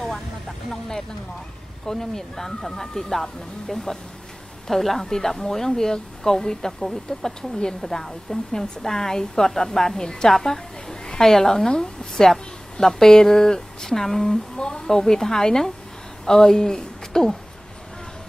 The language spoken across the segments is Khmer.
តាន់នៅតែក្នុងណេតហ្នឹងហ្មងកូនខ្ញុំមានបានត្រឹមហាក់ទី10ហ្នឹងអញ្ចឹងគាត់ត្រូវឡើងទី11ហ្នឹងវាកូវីដតែកូវីដទៅគាត់ឈប់រៀនបដ ாய் អញ្ចឹងខ្ញុំស្ដាយគាត់អត់បានរៀនចប់ហើយឥឡូវហ្នឹងស្រាប់ដល់ពេលឆ្នាំកូវីដហើយហ្នឹងអើយខ្ទុះ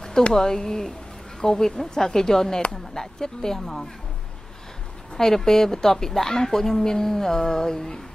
ខ្ទុះហើយកូវីដហ្នឹងស្រាប់គេយកណេតមកដាក់ចិត្តផ្ទះហ្មង ហើយដល់ពេលបន្ទាប់ពីដាក់ហ្នឹងពួកខ្ញុំមាន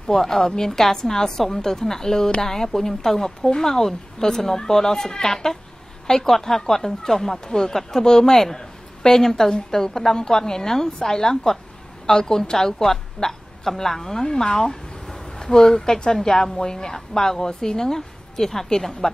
ពួកមានការស្នើសុំទៅថ្នាក់លើដែរពួកខ្ញុំទៅមកភូមិអូនទៅสนំពរដល់សង្កាត់ណាហើយគាត់ថាគាត់នឹងចុះមកធ្វើគាត់ធ្វើមែនពេលខ្ញុំទៅទៅប្តឹងគាត់ថ្ងៃហ្នឹងស្អែកឡើងគាត់ឲ្យកូនចៅគាត់ដាក់កម្លាំងហ្នឹងមកធ្វើកិច្ចសន្យាមួយអ្នកបើករស៊ីហ្នឹងជាថាគេនឹងបិទ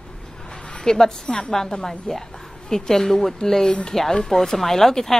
គេបិទស្ងាត់បានតែមួយរយៈគេចេះលួចលេងក្រៅព្រោះសម័យឡើយគេថា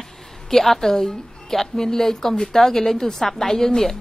គេអត់អើយ គេអត់មានលេងកុំព្យូទ័រគេលេងទូរស័ព្ទដៃយើងនេះ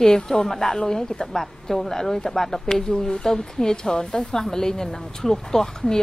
គេចូលមកដាក់លុយហើយគេទៅបាត់ចូលមកដាក់លុយទៅបាត់ដល់ពេលយូរយូរទៅគ្នាច្រើនទៅខ្លះមកលេងនៅនឹងឆ្លោះទាស់គ្នា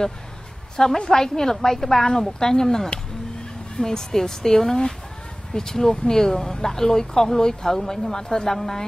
សើមិនវាយគ្នាលបែកក្បាលនៅមុខតែខ្ញុំហ្នឹងមានស្ទៀវស្ទៀវហ្នឹងវាឆ្លោះគ្នាដាក់លុយខុសលុយត្រូវមិនខ្ញុំអត់ធ្វើដឹងដែរ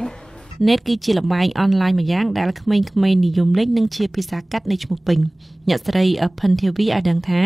នេតគឺជាលបែងអនឡាញមួយយ៉ាងដែលក្មេងៗនិយមលេងនិងជាភាសាកាត់នៃឈ្មោះពេញអ្នកស្រីផិនធីវីឲ្យដឹងថា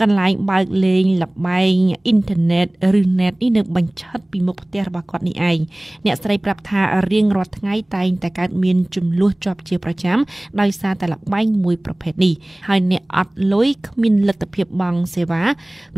កន្លែងបើកលេងលបែងអ៊ីនធឺណិតឬ net នេះនៅបញ្ឆិតពីមុខផ្ទះរបស់គាត់នេះឯងអ្នកស្រីប្រាប់ថារៀងរាល់ថ្ងៃតែងតែកើតមានចំនួនជាប់ជាប្រចាំដោយសារតែលបែងមួយប្រភេទនេះហើយអ្នកអត់លុយគ្មានលទ្ធភាពបង់សេវា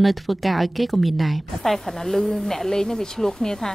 នៅធ្វើការឲ្យគេក៏មានដែរតែខណៈលឺអ្នកលេងនេះវាឆ្លោះគ្នាថា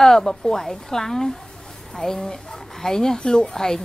អឺបើពួកឯងខ្លាំង ហែងហែងលក់ហែង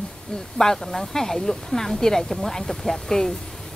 បើកណ្ដឹងហើយហែងលក់ឆ្នាំទៀតហើយជាមួយអញទៅប្រាប់គេ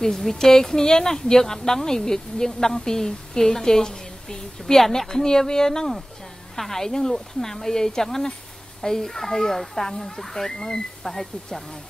វាវាជេរគ្នាណាយើងអត់ដឹងនេះវាយើងដឹងពីគេជេរពីអាអ្នកគ្នាវាហ្នឹងថាហែងហ្នឹងលក់ឆ្នាំអីអីចឹងណាហើយហើយតាមខ្ញុំសង្កេតមើលប្រហែលជាចឹងហើយ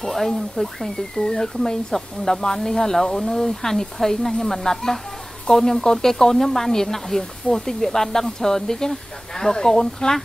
ពួកអីខ្ញុំឃើញក្មេងទូទូហើយក្មេងស្រុកតំបន់នេះឥឡូវអូនអើយហានិភ័យណាស់ខ្ញុំអាណិតណាកូនខ្ញុំកូនគេកូនខ្ញុំបានរៀនណាក់រៀងខ្ពស់តិចវាបានដឹងច្រើនតិចណាបើកូនខ្លះ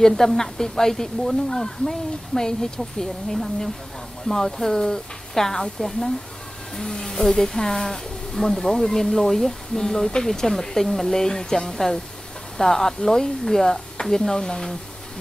រៀនតំណាក់ទី3ទី4ហ្នឹងអូនក្មេងក្មេងឲ្យឈប់រៀនហើយខ្ញុំខ្ញុំមកធ្វើការឲ្យផ្ទះហ្នឹងអើយគេថាមុនដំបូងវាមានលុយមានលុយទៅវាចាំមកទិញមកលេងអញ្ចឹងទៅតើអត់លុយវាវានៅនឹង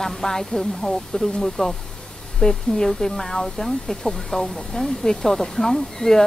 ដាំបាយធ្វើម្ហូបឬមួយក៏ពេលភ្ញៀវគេមកអញ្ចឹងគេធំតោមកអញ្ចឹងវាចូលទៅក្នុងវា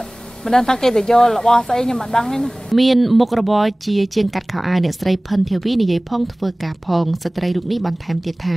មិនដឹងថាគេទៅយករបស់ស្អីខ្ញុំមិនដឹងទេណាមានមុខរបរជាជាងកាត់ខោអាវអ្នកស្រីផិនធាវីនិយាយផងធ្វើការផងស្ត្រីរូបនេះបន្ថែមទៀតថា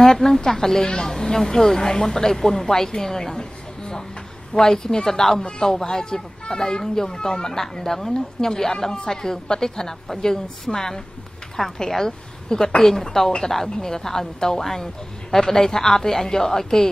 ណេតនឹងចាស់កលេងណាខ្ញុំឃើញមុនប្តីពុនវាយគ្នានៅហ្នឹងវាយគ្នាទៅដើមម៉ូតូប្រហែលជាប្តីនឹងយកម៉ូតូមកដាក់មិនដឹងណាខ្ញុំវាអត់ដឹងសាច់រឿងពិតទេគ្រាន់តែយើងស្មានខាងក្រៅគឺគាត់ទាញម៉ូតូទៅដើមគ្នាគាត់ថាឲ្យម៉ូតូអញហើយប្តីថាអត់ទេអញយកឲ្យគេ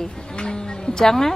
អញ្ចឹងណា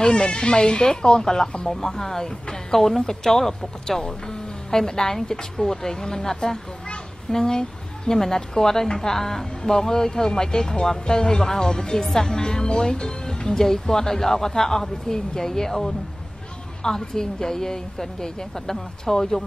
ហើយមិនក្មេងទេកូនកន្លោះកមុំមកហើយកូននឹងក៏ចូលឪពុកក៏ចូលហើយម្ដាយនឹងចិត្តឈួតទេខ្ញុំមិនណិតហ្នឹងហើយខ្ញុំមិនណិតគាត់ខ្ញុំថាបងអើយធ្វើមិនទេទ្រាំទៅហើយបងឲ្យរកវិធីសាស្ត្រណាមួយនិយាយគាត់ឲ្យល្អគាត់ថាអស់វិធីនិយាយឯអូនអស់វិធីនិយាយឯងគាត់និយាយចឹងគាត់ដឹងឈរយំ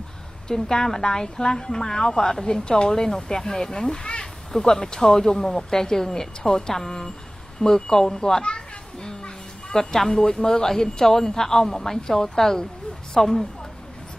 ជួនកាលម្ដាយខ្លះមកគាត់អត់ហ៊ានចូលទេក្នុងផ្ទះនេតហ្នឹងគឺគាត់មកឈរយំមកមុខផ្ទះយើងនេះឈរចាំមើលកូនគាត់ គាត់ចាំលួចមើលគាត់ហ៊ានចូលខ្ញុំថាអស់មកបាញ់ចូលទៅសុំ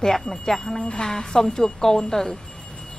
ប្រាប់ម្ចាស់ហ្នឹងថាសុំជួបកូនទៅ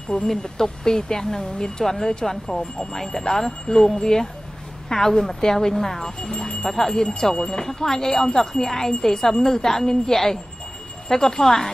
ព្រោះមានបន្ទុកពីរផ្ទះនឹងមានជន់លើជន់ក្រោមអ៊ំឯងទៅដល់លួងវាហៅវាមកផ្ទះវិញមកគាត់ថាហ៊ានចូលខ្ញុំថាខ្លាចអីអ៊ំតែគ្នាឯងទេសឹមនឹងតែអត់មានយៈអីតែគាត់ខ្លាច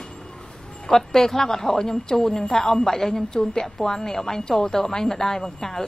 គាត់ពេលខ្លះគាត់រកខ្ញុំជូនខ្ញុំថាអ៊ំបាច់ឲ្យខ្ញុំជូនពាក់ព័ន្ធនេះអ៊ំអញចូលទៅអ៊ំអញម្ដាយបង្កើត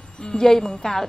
យាយបង្កើត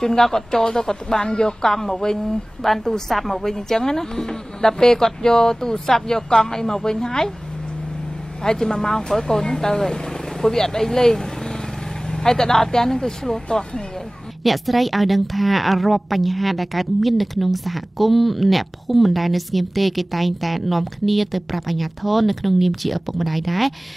ជួនកាលគាត់ចូលទៅគាត់បានយកកង់មកវិញបានទូរស័ព្ទមកវិញអញ្ចឹងណាដល់ពេលគាត់យកទូរស័ព្ទយកកង់អីមកវិញហើយហើយជាមួយម៉ោងក្រោយកូនទៅហើយព្រោះវាអត់អីលេងហើយទៅដល់ផ្ទះហ្នឹងគឺឆ្លោះទាស់គ្នាហើយ អ្នកស្រីឲ្យដឹងថារាប់បញ្ហាដែលកើតមាននៅក្នុងសហគមន៍អ្នកភូមិមិនដែលនៅស្ងៀមទេគេតែងតែនាំគ្នាទៅប្រាប់អាជ្ញាធរនៅក្នុងនាមជាឪពុកម្ដាយដែរ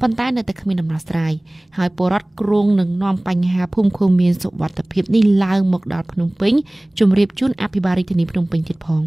ប៉ុន្តែនៅតែគ្មានដំណោះស្រាយហើយពលរដ្ឋគ្រងនឹងនាំបញ្ហាភូមិឃុំមានសុវត្ថិភាពនេះឡើងមកដល់ភ្នំពេញជម្រាបជូនអភិបាលរាជធានីភ្នំពេញទៀតផង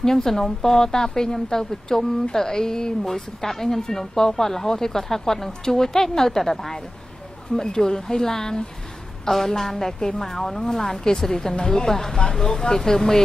ខ្ញុំសនំពរតាពេលខ្ញុំទៅប្រជុំទៅអីមួយសង្កាត់អីខ្ញុំសនំពរគាត់រហូតឲ្យគាត់ថាគាត់នឹងជួយតែនៅតែដដែលមិនយល់ឲ្យឡាន អឺឡានដែលគេមកហ្នឹងឡានគេសេរីទៅនៅបាទគេធ្វើមេ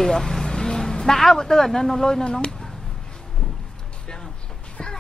ដាក់ឲ្យបើទៅនៅនៅលុយនៅនោះ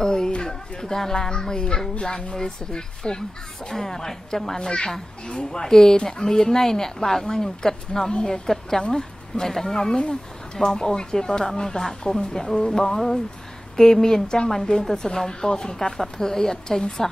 អើយគេថាឡានមេអូឡានមេសេរីពោះស្អាតអញ្ចឹងបានន័យថាគេអ្នកមានណៃអ្នកបើកហ្នឹងខ្ញុំគិតនំគ្នាគិតអញ្ចឹងណាមិនតែខ្ញុំទេណាបងប្អូនជាពលរដ្ឋក្នុងសហគមន៍ចាអឺបងអើយគេមានអញ្ចឹងបានយើងទៅสนំពោសង្កាត់គាត់ធ្វើអីអត់ចេញសោះ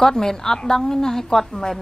គាត់មិនមែនអត់ដឹងទេណាហើយគាត់មិនមែន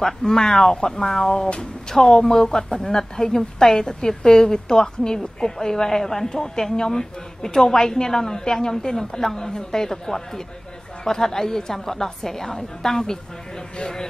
គាត់មកគាត់មកឈរមើលគាត់បណិតហើយខ្ញុំតេទៅទៀតពេលវាទាស់គ្នាវាគប់អីវ៉ែបានចូលផ្ទះខ្ញុំវាចូលវាយគ្នាដល់ក្នុងផ្ទះខ្ញុំទៀតខ្ញុំប្តឹងខ្ញុំតេទៅគាត់ទៀតគាត់ថាត់អីចាំគាត់ដោះស្រាយឲ្យតាំងពី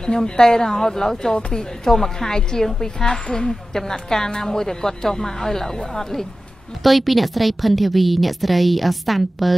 ខ្ញុំតេរហូតឥឡូវចូលពីចូលមួយខែជាងពីរខែឃើញចំណាត់ការណាមួយដែលគាត់ចុះមកឲ្យឥឡូវអត់លេង ផ្ទុយពីអ្នកស្រីផិនធាវីអ្នកស្រីសាន់ពៅ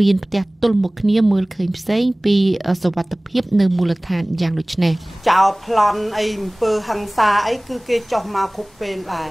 មានផ្ទះទល់មុខគ្នាមើលឃើញផ្សេងពីសវត្ថភាពនៅមូលដ្ឋានយ៉ាងដូចនេះចោលប្លន់អីអំពើហឹង្សាអីគឺគេចោះមកគ្រប់ពេលដែរ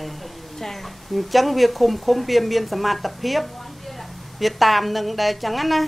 ចាអញ្ចឹងវាឃុំឃុំវាមានសមត្ថភាពវាតាមនឹងដែរអញ្ចឹងណា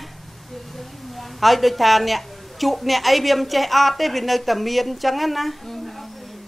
ហើយដូចថាអ្នកជក់អ្នកអីវាមិនចេះអត់ទេវានៅតែមានអញ្ចឹងណា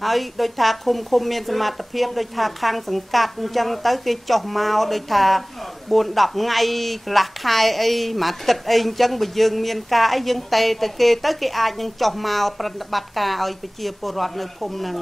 ហើយដូចថាឃុំឃុំមានសមត្ថភាពដូចថាខាងសង្កាត់អញ្ចឹងទៅគេចោះមកដូចថា4 10ថ្ងៃកន្លះខែអីមួយទឹកអីអញ្ចឹងបើយើងមានការអីយើងតេទៅគេទៅគេអាចនឹងចោះមកប្រតិបត្តិការឲ្យប្រជាពលរដ្ឋនៅភូមិហ្នឹង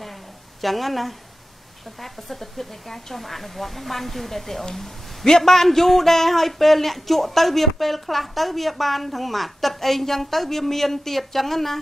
ចាអញ្ចឹងណាប៉ុន្តែប្រសិទ្ធភាពនៃការចុះមកអនុវត្តហ្នឹងបានយូរដែរទេអ៊ំវាបានយូរដែរហើយពេលអ្នកជក់ទៅវាពេលខ្លះទៅវាបានទាំងមួយទឹកអីអញ្ចឹងទៅវាមានទៀតអញ្ចឹងណា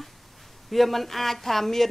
វាមិនអាចថាមាន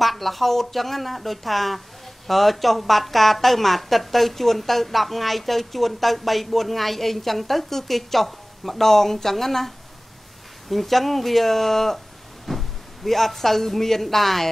បាត់រហូតអញ្ចឹងណាដូចថាអឺចុះបាត់ការទៅមួយទឹកទៅជួនទៅ10ថ្ងៃទៅជួនទៅ3 4ថ្ងៃអីអញ្ចឹងទៅ គឺគេចុះម្ដងអញ្ចឹងណាអញ្ចឹងវាវាអត់សូវមានដែរ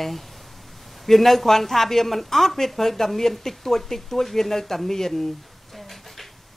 វានៅគ្រាន់ថាវាមិនអត់វាព្រោះតែមានតិចតួចតិចតួចវានៅតែមានចា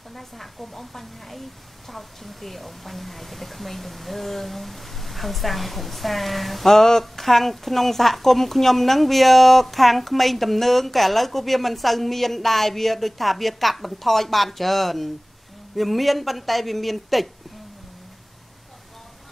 ប៉ុន្តែសហគមន៍អ៊ំបញ្ហាអីចោតជាងគេអ៊ំបញ្ហាគេតែក្មេងដំណើង ហង្សាគ្រួសារអឺខាងក្នុងសហគមន៍ខ្ញុំហ្នឹងវាខាងក្មេងតំណើងក៏ឥឡូវក៏វាមិនសូវមានដែរវាដូចថាវាកាត់បន្ថយបានច្រើនវាមានប៉ុន្តែវាមានតិច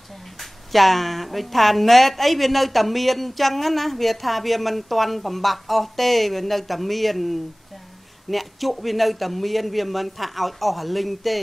ចាចាដូចថាណេតអីវានៅតែមានអញ្ចឹងណាវាថាវាមិនទាន់បំបត្តិអស់ទេវានៅតែមានចាអ្នកជក់វានៅតែមានវាមិនថាឲ្យអស់អាលិញទេ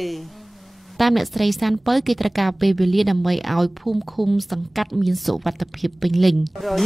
តាមអ្នកស្រីសាន់ពៅគេត្រូវការពេលវេលាដើម្បីឲ្យភូមិឃុំសង្កាត់មានសុវត្ថិភាពពេញលេញ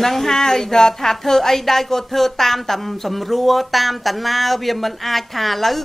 នឹងហើយដល់ថាធ្វើអីដែរក៏ធ្វើតាមតាមសម្រួលតាមតាណាវាមិនអាចថាឥឡូវ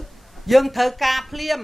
យើងត្រូវការភ្លាម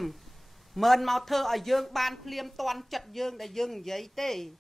មិនមកធ្វើឲ្យយើងបានភ្លាមតន់ចិត្តយើងដែលយើងនិយាយទេ